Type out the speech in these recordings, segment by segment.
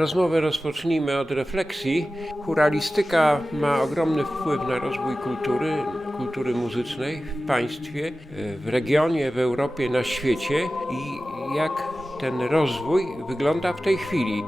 Rozmowę rozpocznijmy od refleksji. Churalistyka ma ogromny wpływ na rozwój kultury, kultury muzycznej w państwie, w regionie, w Europie, na świecie i jak ten rozwój wygląda w tej chwili.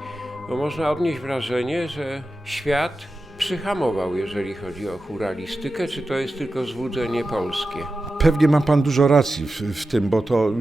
Bo można odnieść wrażenie, że świat przyhamował, jeżeli chodzi o churalistykę, czy to jest tylko złudzenie polskie? Pewnie ma Pan dużo racji w, w, tym, bo to,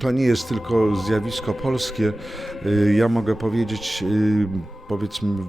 to nie jest tylko zjawisko polskie. Y, Ja mogę powiedzieć, y, powiedzmy,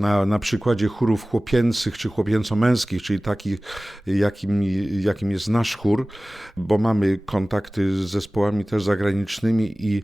na, na przykładzie chórów chłopięcych czy chłopięco-męskich, czyli takich, jakim, jakim jest nasz chór, bo mamy kontakty z zespołami też zagranicznymi i,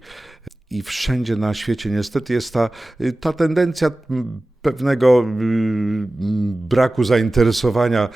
i wszędzie na świecie niestety jest ta, ta tendencja pewnego braku zainteresowania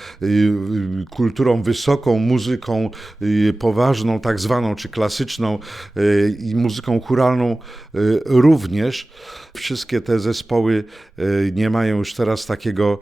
kulturą wysoką, muzyką poważną, tak zwaną, czy klasyczną i muzyką churalną również. Wszystkie te zespoły nie mają już teraz takiego,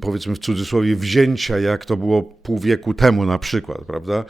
powiedzmy w cudzysłowie, wzięcia, jak to było pół wieku temu na przykład, prawda?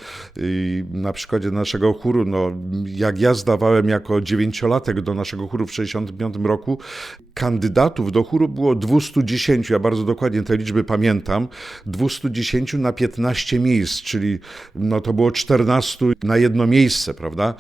Na przykładzie naszego chóru, no, jak ja zdawałem jako dziewięciolatek do naszego chóru w 1965 roku, kandydatów do chóru było 210, ja bardzo dokładnie te liczby pamiętam, 210 na 15 miejsc, czyli no to było 14 na jedno miejsce, prawda?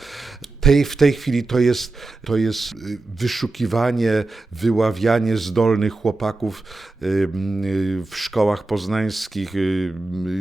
Tej, w tej chwili to jest, to jest wyszukiwanie, wyławianie zdolnych chłopaków w szkołach poznańskich,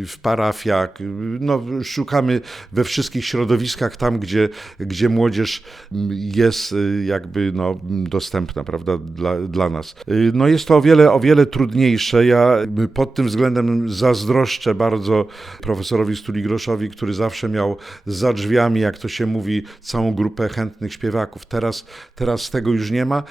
w parafiach. No, szukamy we wszystkich środowiskach tam, gdzie, gdzie młodzież jest jakby no, dostępna prawda, dla, dla nas. No jest to o wiele, o wiele trudniejsze. Ja pod tym względem zazdroszczę bardzo profesorowi Stuligroszowi, który zawsze miał za drzwiami, jak to się mówi, całą grupę chętnych śpiewaków. Teraz, teraz tego już nie ma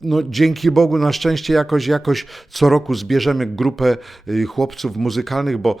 no, dzięki Bogu na szczęście jakoś, jakoś co roku zbierzemy grupę chłopców muzykalnych, bo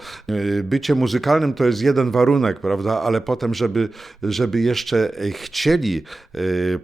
bycie muzykalnym to jest jeden warunek, prawda, ale potem, żeby, żeby jeszcze chcieli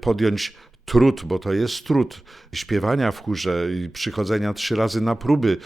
podjąć trud, bo to jest trud śpiewania w chórze i przychodzenia trzy razy na próby.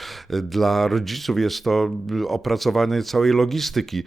Dla rodziców jest to opracowanie całej logistyki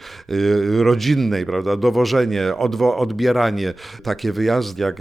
rodzinnej, prawda, dowożenie, odwo- odbieranie, takie wyjazdy jak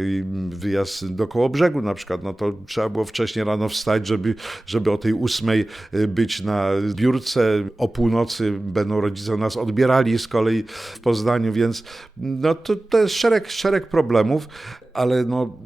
wyjazd do Kołobrzegu na przykład, no to trzeba było wcześniej rano wstać, żeby, żeby o tej ósmej być na biurce, o północy będą rodzice nas odbierali z kolei w Poznaniu, więc no to, to jest szereg, szereg problemów, ale no,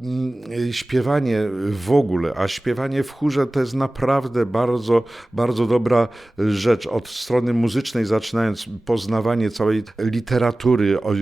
śpiewanie w ogóle, a śpiewanie w chórze to jest naprawdę bardzo, bardzo dobra rzecz. Od strony muzycznej zaczynając poznawanie całej literatury, o,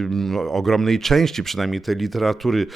ogromnej części przynajmniej tej literatury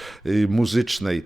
muzycznej,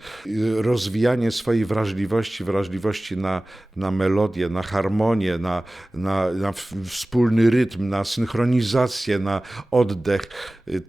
rozwijanie swojej wrażliwości, wrażliwości na, na melodię, na harmonię, na, na, na wspólny rytm, na synchronizację, na oddech.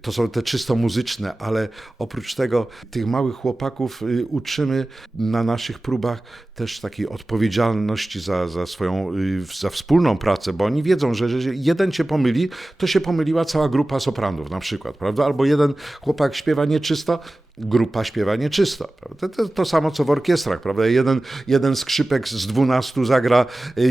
To są te czysto muzyczne, ale oprócz tego tych małych chłopaków uczymy na naszych próbach też takiej odpowiedzialności za, za swoją, za wspólną pracę, bo oni wiedzą, że jeżeli jeden cię pomyli, to się pomyliła cała grupa sopranów na przykład, prawda? Albo jeden chłopak śpiewa nieczysto, grupa śpiewa nieczysto. Prawda? To, to samo co w orkiestrach, prawda? Jeden, jeden skrzypek z dwunastu zagra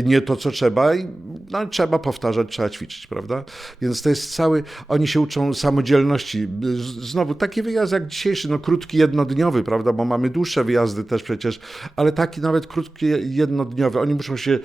nie to, co trzeba i no, trzeba powtarzać, trzeba ćwiczyć, prawda? Więc to jest cały, oni się uczą samodzielności. Znowu, taki wyjazd jak dzisiejszy, no krótki, jednodniowy, prawda? Bo mamy dłuższe wyjazdy też przecież, ale taki nawet krótki, jednodniowy. Oni muszą się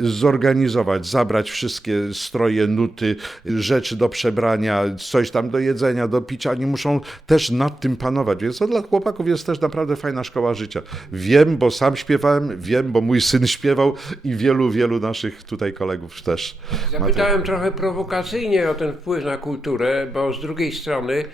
zorganizować, zabrać wszystkie stroje, nuty, rzeczy do przebrania, coś tam do jedzenia, do picia. Oni muszą też nad tym panować. Więc to dla chłopaków jest też naprawdę fajna szkoła życia. Wiem, bo sam śpiewałem, wiem, bo mój syn śpiewał i wielu, wielu naszych tutaj kolegów też. Zapytałem trochę prowokacyjnie o ten wpływ na kulturę, bo z drugiej strony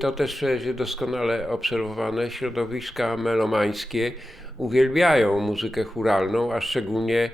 to też jest doskonale obserwowane, środowiska melomańskie uwielbiają muzykę churalną, a szczególnie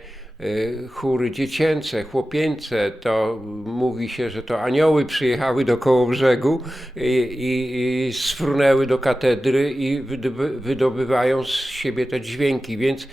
chóry dziecięce, chłopięce, to mówi się, że to anioły przyjechały do Kołobrzegu i, i, i sfrunęły do katedry i wydoby, wydobywają z siebie te dźwięki. Więc,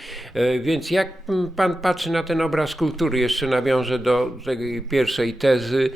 więc jak pan patrzy na ten obraz kultury? Jeszcze nawiążę do tej pierwszej tezy,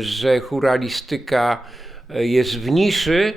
że churalistyka jest w niszy,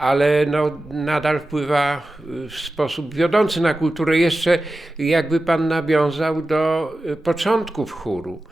ale no, nadal wpływa y, w sposób wiodący na kulturę. Jeszcze jakby pan nawiązał do y, początków chóru,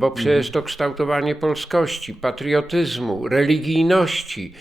bo przecież to kształtowanie polskości, patriotyzmu, religijności,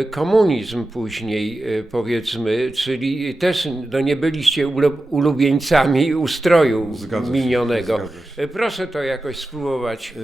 y, komunizm później y, powiedzmy, czyli też no, nie byliście ulu- ulubieńcami ustroju Zgadza się, minionego. się. Y, Proszę to jakoś spróbować.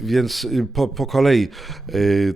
Więc po, po kolei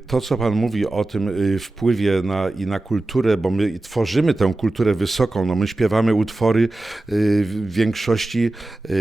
to, co Pan mówi o tym wpływie na, i na kulturę, bo my tworzymy tę kulturę wysoką, no my śpiewamy utwory w większości,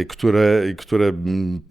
które, które mm,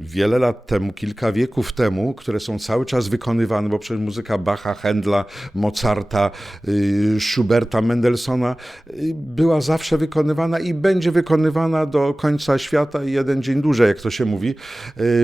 wiele lat temu, kilka wieków temu, które są cały czas wykonywane, bo przecież muzyka Bacha, Händla, Mozarta, y, Schuberta, Mendelssohna y, była zawsze wykonywana i będzie wykonywana do końca świata i jeden dzień dłużej, jak to się mówi, y,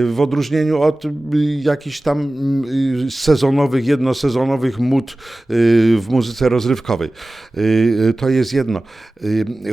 w odróżnieniu od jakichś tam sezonowych, jednosezonowych mód w muzyce rozrywkowej. To jest jedno.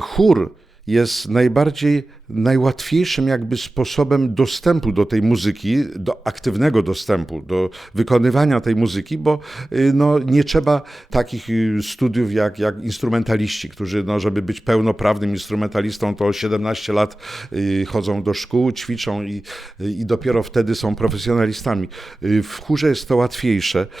Chór jest najbardziej najłatwiejszym jakby sposobem dostępu do tej muzyki, do aktywnego dostępu, do wykonywania tej muzyki, bo y, no, nie trzeba takich y, studiów jak, jak instrumentaliści, którzy, no, żeby być pełnoprawnym instrumentalistą, to 17 lat y, chodzą do szkół, ćwiczą i, i dopiero wtedy są profesjonalistami. W chórze jest to łatwiejsze.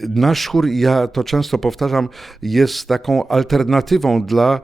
Nasz chór, ja to często powtarzam, jest taką alternatywą dla,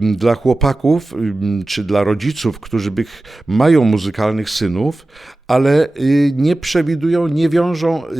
dla chłopaków czy dla rodziców, którzy by mają muzykalnych synów, ale y, nie przewidują, nie wiążą y,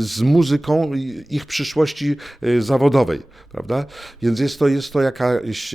z muzyką ich przyszłości y, zawodowej, prawda? Więc jest to, jest to jakaś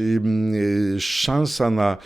szansa na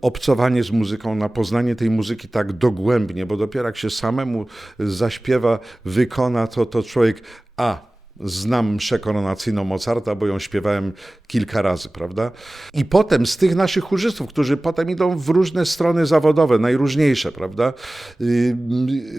obcowanie z muzyką, na poznanie tej muzyki tak dogłębnie, bo dopiero jak się samemu zaśpiewa, wykona, to, to człowiek, a Znam mszę koronacyjną Mozarta, bo ją śpiewałem kilka razy, prawda? I potem z tych naszych chórzystów, którzy potem idą w różne strony zawodowe, najróżniejsze, prawda? y,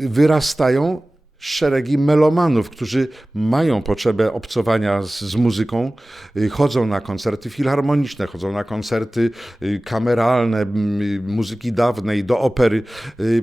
Wyrastają szeregi melomanów, którzy mają potrzebę obcowania z, z muzyką, y, chodzą na koncerty filharmoniczne, chodzą na koncerty y, kameralne, m, y, muzyki dawnej, do opery,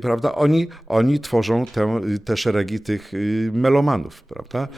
prawda? Oni, oni tworzą y, te szeregi tych melomanów, prawda?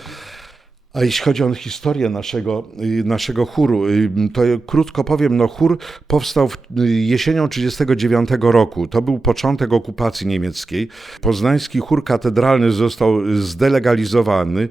A jeśli chodzi o historię naszego, y, naszego chóru, y, to krótko powiem, no chór powstał w, y, jesienią 1939 roku. To był początek okupacji niemieckiej. Poznański chór katedralny został zdelegalizowany.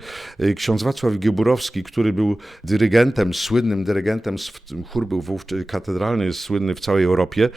Ksiądz Wacław Gieburowski, który był dyrygentem, słynnym dyrygentem, chór był wówczas katedralny, jest słynny w całej Europie,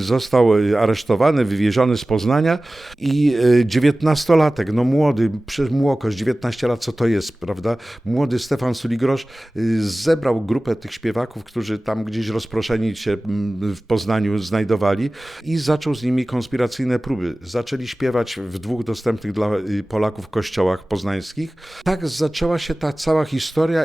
został aresztowany, wywieziony z Poznania i dziewiętnastolatek, no młody, przecież młokość, 19 lat, co to jest, prawda? Młody Stefan Suligrosz y, zebrał grupę tych śpiewaków, którzy tam gdzieś rozproszeni się mm, w Poznaniu znajdowali i zaczął z nimi konspiracyjne próby. Zaczęli śpiewać w dwóch dostępnych dla y, Polaków kościołach poznańskich. Tak zaczęła się ta cała historia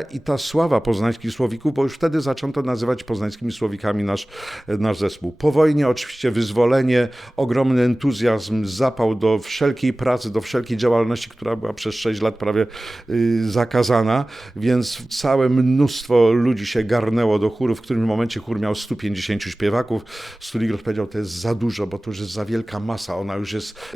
i ta sława poznańskich słowików, bo już wtedy zaczęto nazywać poznańskimi słowikami nasz, nasz zespół. Po wojnie oczywiście wyzwolenie, ogromny entuzjazm, zapał do wszelkiej pracy, do wszelkiej działalności, która była przez 6 lat prawie y, zakazana, więc całe mnóstwo ludzi się garnęło do chóru. W którym momencie chór miał 150 śpiewaków. Stuligrosz powiedział, to jest za dużo, bo to już jest za wielka masa, ona już jest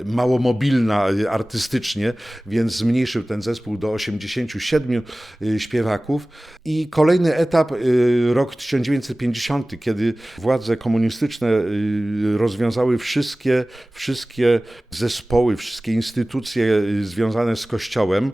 mało mobilna artystycznie, więc zmniejszył ten zespół do 87 y, śpiewaków. I kolejny etap, y, rok 1950, kiedy władze komunistyczne y, rozwiązały wszystkie, wszystkie zespoły, wszystkie instytucje związane z kościołem,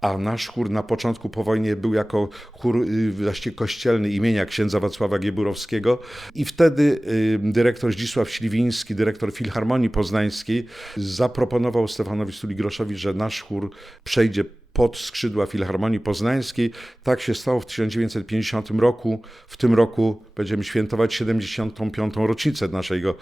a- nasz chór na początku po wojnie był jako chór y, właściwie kościelny imienia księdza Wacława Gieburowskiego. I wtedy y, dyrektor Zdzisław Śliwiński, dyrektor Filharmonii Poznańskiej zaproponował Stefanowi Stuligroszowi, że nasz chór przejdzie pod skrzydła Filharmonii Poznańskiej. Tak się stało w 1950 roku. W tym roku będziemy świętować 75. rocznicę naszego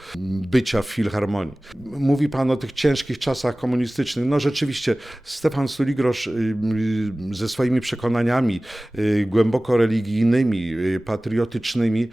bycia w Filharmonii. Mówi Pan o tych ciężkich czasach komunistycznych. No rzeczywiście, Stefan Stuligrosz y, y, ze swoimi przekonaniami y, głęboko religijnymi, patriotycznymi,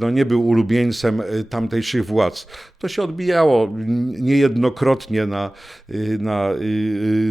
no nie był ulubieńcem tamtejszych władz. To się odbijało niejednokrotnie na, na,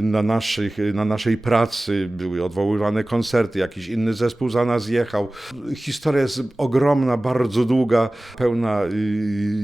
na, naszych, na naszej pracy, były odwoływane koncerty, jakiś inny zespół za nas jechał. Historia jest ogromna, bardzo długa, pełna y,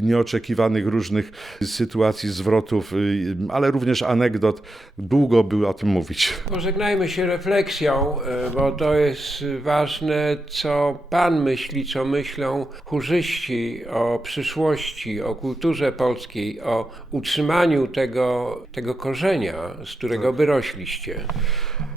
nieoczekiwanych różnych sytuacji, zwrotów, y, ale również anegdot. Długo by o tym mówić. Pożegnajmy się refleksją, e, bo to jest ważne, co Pan myśli, co myślą chórzyści o przyszłości, o kulturze polskiej, o utrzymaniu tego, tego korzenia, z którego wyrośliście.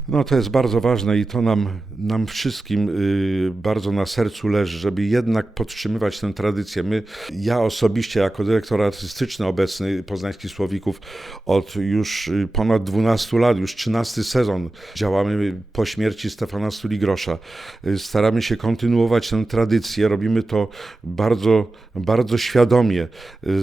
No to jest bardzo ważne i to nam, nam wszystkim y, bardzo na sercu leży, żeby jednak podtrzymywać tę tradycję. My, ja osobiście jako dyrektor artystyczny obecny Poznańskich Słowików od już y, ponad 12 lat, już 13 sezon działamy po śmierci Stefana Stuligrosza. Y, staramy się kontynuować tę tradycję, robimy to bardzo, bardzo świadomie, y,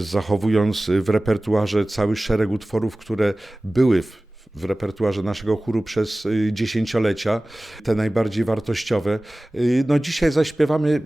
zachowując w repertuarze cały szereg utworów, które były w w repertuarze naszego chóru przez y, dziesięciolecia, te najbardziej wartościowe. Y, No dzisiaj zaśpiewamy y,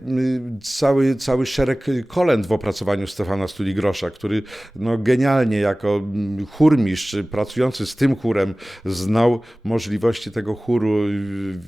cały, cały szereg kolęd w opracowaniu Stefana Stuligrosza, który no genialnie jako mm, chórmistrz pracujący z tym chórem znał możliwości tego chóru,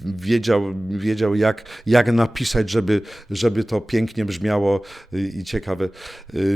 wiedział, wiedział jak, jak napisać, żeby, żeby to pięknie brzmiało i ciekawe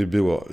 było.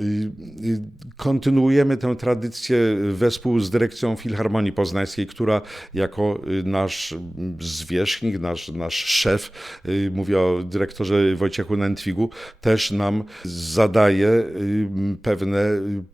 Kontynuujemy tę tradycję wespół z dyrekcją Filharmonii Poznańskiej, która jako y, nasz mm, zwierzchnik, nasz, nasz szef, y, mówię o dyrektorze Wojciechu Nętwigu, też nam zadaje y, pewne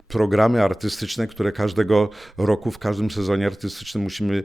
programy artystyczne, które każdego roku, w każdym sezonie artystycznym musimy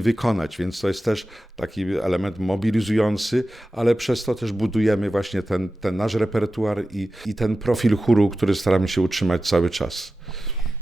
wykonać, więc to jest też taki element mobilizujący, ale przez to też budujemy właśnie ten, ten nasz repertuar i, i ten profil chóru, który staramy się utrzymać cały czas.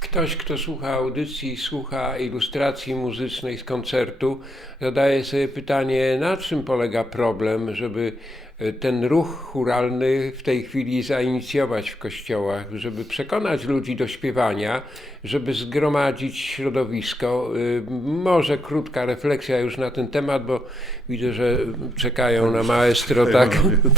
Ktoś, kto słucha audycji, słucha ilustracji muzycznej z koncertu, zadaje sobie pytanie, na czym polega problem, żeby e, ten ruch churalny w tej chwili zainicjować w kościołach, żeby przekonać ludzi do śpiewania, żeby zgromadzić środowisko. Y, Może krótka refleksja już na ten temat, bo widzę, że czekają na maestro, tak?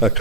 tak.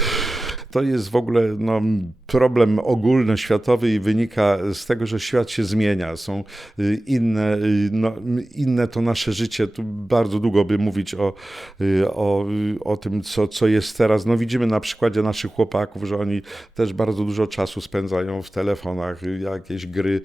To jest w ogóle no, problem ogólnoświatowy i wynika z tego, że świat się zmienia. Są y, inne, y, no, inne to nasze życie. Tu bardzo długo by mówić o, y, o, o tym, co, co jest teraz. No, widzimy na przykładzie naszych chłopaków, że oni też bardzo dużo czasu spędzają w telefonach, jakieś gry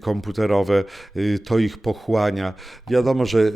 komputerowe, to ich pochłania. Wiadomo, że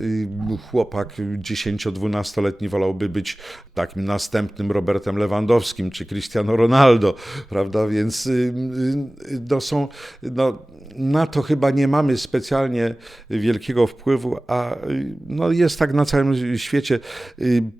chłopak 10-12-letni wolałby być takim następnym Robertem Lewandowskim czy Cristiano Ronaldo, prawda? Więc y, y, no są, no, na to chyba nie mamy specjalnie wielkiego wpływu, a y, no, jest tak na całym świecie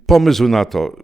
pomysł na to,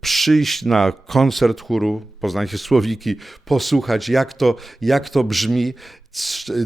przyjść na koncert chóru Poznańskie Słowiki, posłuchać jak to, jak to brzmi,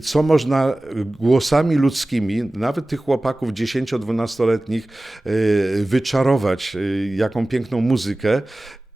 co można głosami ludzkimi, nawet tych chłopaków 10-12-letnich, y, wyczarować, jaką piękną muzykę.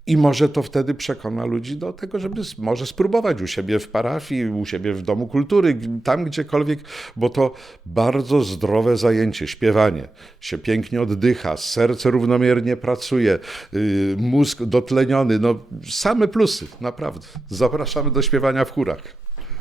I może to wtedy przekona ludzi do tego, żeby może spróbować u siebie w parafii, u siebie w domu kultury, tam gdziekolwiek, bo to bardzo zdrowe zajęcie, śpiewanie. Się pięknie oddycha, serce równomiernie pracuje, y, mózg dotleniony, no same plusy, naprawdę. Zapraszamy do śpiewania w chórach.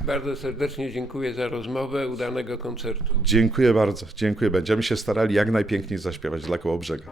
Bardzo serdecznie dziękuję za rozmowę, udanego koncertu. Dziękuję bardzo, dziękuję. Będziemy się starali jak najpiękniej zaśpiewać dla Kołobrzega.